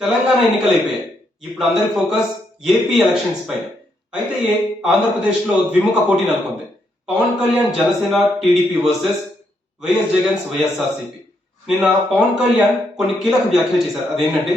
తెలంగాణ ఎన్నికలు అయిపోయాయి ఇప్పుడు అందరి ఫోకస్ ఏపీ ఎలక్షన్స్ పైన. అయితే ఆంధ్రప్రదేశ్లో ద్విముఖ పోటీ నెలకొంది. Pawan Kalyan Janasena TDP versus YS Jagan's YSRCP. నిన్న పవన్ కళ్యాణ్ కొన్ని కీలక వ్యాఖ్యలు చేశారు. అదేంటంటే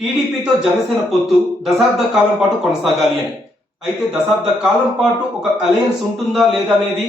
టీడీపీతో జనసేన పొత్తు దశాబ్ద కాలం పాటు కొనసాగాలి అని. అయితే దశాబ్ద కాలం పాటు ఒక అలయన్స్ ఉంటుందా లేదా అనేది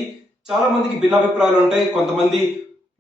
చాలా మందికి భిన్నాభిప్రాయాలు ఉంటాయి. కొంతమంది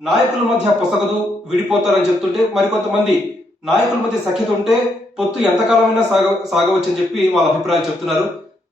నాయకుల మధ్య పొసగదు విడిపోతారని చెప్తుంటే మరికొంతమంది నాయకుల మధ్య సఖ్యత ఉంటే పొత్తు ఎంతకాలమైనా సాగ సాగవచ్చని చెప్పి వాళ్ళ అభిప్రాయాలు చెప్తున్నారు.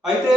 అయితే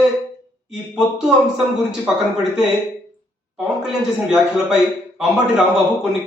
ఈ పొత్తు అంశం గురించి పక్కన పెడితే పవన్ కళ్యాణ్ చేసిన వ్యాఖ్యలపై అంబటి రాంబాబు కొన్ని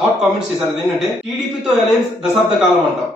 హాట్ కామెంట్స్ చేశారు. అదేంటంటే టీడీపీతో అలయన్స్ దశాబ్ద కాలం అంటాం.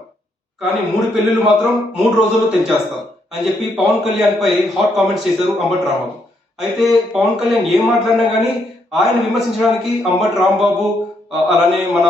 కానీ మూడు పెళ్ళిళ్ళు మాత్రం మూడు రోజుల్లో తెంచేస్తాం అని చెప్పి పవన్ కళ్యాణ్ పై హాట్ కామెంట్స్ చేశారు అంబటి రాంబాబు. అయితే పవన్ కళ్యాణ్ ఏం మాట్లాడినా గానీ ఆయన విమర్శించడానికి అంబటి రాంబాబు అలానే మన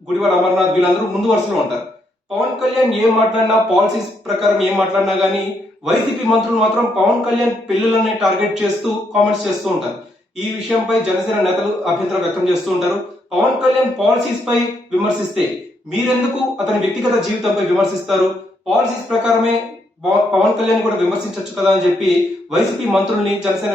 గుడివాడ అమర్నాథ్ వీళ్ళందరూ ముందు వరుసలో ఉంటారు. పవన్ కళ్యాణ్ ఏం మాట్లాడినా పాలసీస్ ప్రకారం ఏం మాట్లాడినా కానీ వైసీపీ మంత్రులు మాత్రం పవన్ కళ్యాణ్ పిల్లలని టార్గెట్ చేస్తూ కామెంట్స్ చేస్తూ ఉంటారు. ఈ విషయంపై జనసేన నేతలు అభ్యంతరం వ్యక్తం చేస్తూ ఉంటారు. పవన్ కళ్యాణ్ పాలసీస్ పై విమర్శిస్తే మీరెందుకు అతని వ్యక్తిగత జీవితంపై విమర్శిస్తారు? పాలసీస్ ప్రకారమే పవన్ కళ్యాణ్ కూడా విమర్శించవచ్చు కదా అని చెప్పి వైసీపీ మంత్రుల్ని జనసేన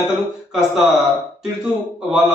నేతలు కాస్త తిడుతూ వాళ్ళ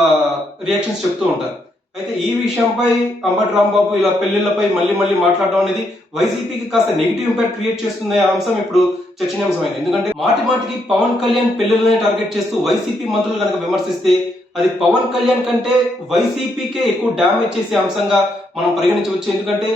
రియాక్షన్స్ చెప్తూ ఉంటారు. అయితే ఈ విషయంపై అంబటి రాంబాబు ఇలా పెళ్ళిళ్ళపై మళ్ళీ మళ్ళీ మాట్లాడడం అనేది వైసీపీకి కాస్త నెగిటివ్ ఇంపాక్ట్ క్రియేట్ చేస్తుంది అనే అంశం ఇప్పుడు చర్చనీయాంశమైంది. ఎందుకంటే మాటి మాటికి పవన్ కళ్యాణ్ పెళ్ళిళ్ళనే టార్గెట్ చేస్తూ వైసీపీ మంత్రులు కనుక విమర్శిస్తే అది పవన్ కళ్యాణ్ కంటే వైసీపీకే ఎక్కువ డ్యామేజ్ చేసే అంశంగా మనం పరిగణించవచ్చు. ఎందుకంటే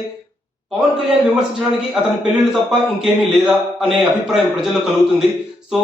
పవన్ కళ్యాణ్ విమర్శించడానికి అతని పెళ్ళిళ్ళు తప్ప ఇంకేమీ లేదా అనే అభిప్రాయం ప్రజల్లో కలుగుతుంది. సో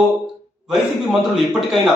వైసీపీ మంత్రులు ఇప్పటికైనా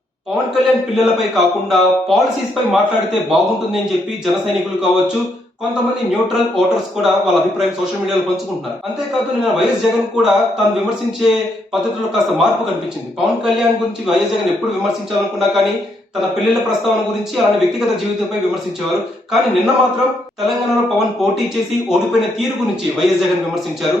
పవన్ కళ్యాణ్ పిల్లలపై కాకుండా పాలసీస్ పై మాట్లాడితే బాగుంటుంది అని చెప్పి జన సైనికులు కావచ్చు కొంతమంది న్యూట్రల్ ఓటర్స్ కూడా వాళ్ళ అభిప్రాయం సోషల్ మీడియాలో పంచుకుంటున్నారు. అంతేకాదు నిన్న వైఎస్ జగన్ కూడా తాను విమర్శించే పద్ధతిలో కాస్త మార్పు కనిపించింది. పవన్ కళ్యాణ్ గురించి వైఎస్ జగన్ ఎప్పుడు విమర్శించాలనుకున్నా కానీ తన పెళ్ళిళ్ళ ప్రస్తావన గురించి అలానే వ్యక్తిగత జీవితంపై విమర్శించేవారు. కానీ నిన్న మాత్రం తెలంగాణలో పవన్ పోటీ చేసి ఓడిపోయిన తీరు గురించి వైఎస్ జగన్ విమర్శించారు.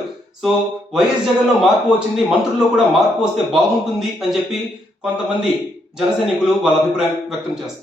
సో వైఎస్ జగన్లో మార్పు వచ్చింది మంత్రుల్లో కూడా మార్పు వస్తే బాగుంటుంది అని చెప్పి కొంతమంది జన సైనికులు వాళ్ళ అభిప్రాయం వ్యక్తం చేస్తున్నారు.